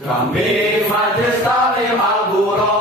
Kami Majelis Talim Al-Buro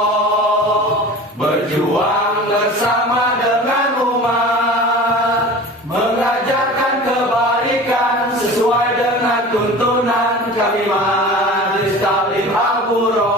Berjuang bersama dengan umat. Mengajarkan kebaikan sesuai dengan tuntunan. Kami Majelis Talim Al-Buro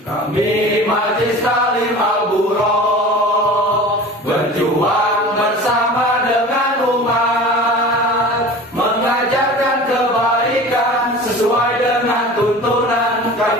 Kami Majelis Talim Al-Buro Berjuang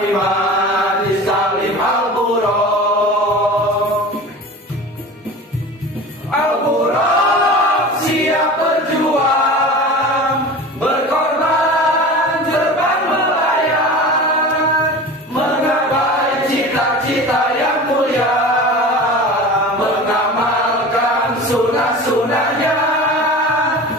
tuntunan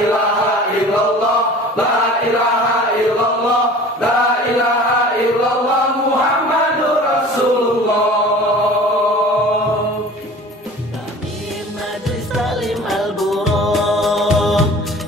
ilaha illallah La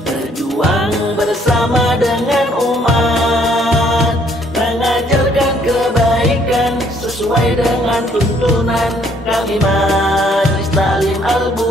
Berjuang bersama dengan umat Mengajarkan kebaikan sesuai dengan tuntunan Kami Majelis Talim Al-Buruk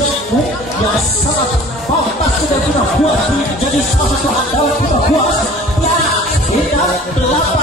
Cekmu yang sangat pantas sudah kita buat menjadi salah satu andalan kita buat ya kita delapan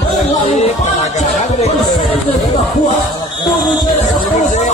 Terlalu panjang Persen kita buat Turun sepuluh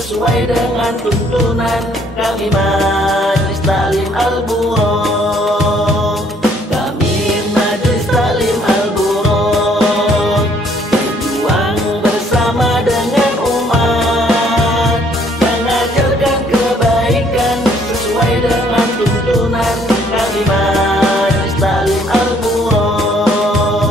sesuai dengan tuntunan Kami Majelis Talim Al-Buruk